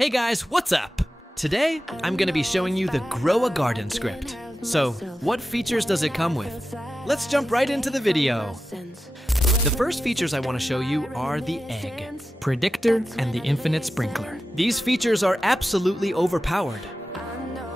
Hey guys, what's up? Today, I'm gonna be showing you the Grow a Garden script. So, what features does it come with? Let's jump right into the video. The first features I want to show you are the egg, predictor, and the infinite sprinkler. These features are absolutely overpowered.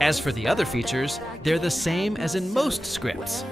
As for the other features, they're the same as in most scripts.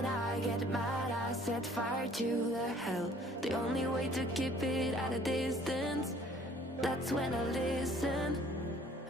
That's when I listen.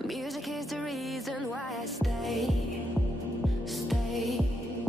Music is the reason why I stay, stay,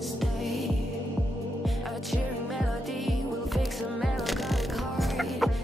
stay. A cheering melody will fix a melancholic heart.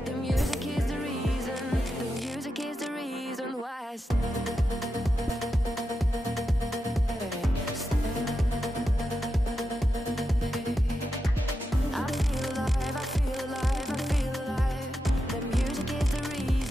The music is the reason, the music is the reason why I stay.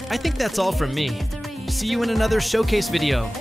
I think that's all from me. See you in another showcase video.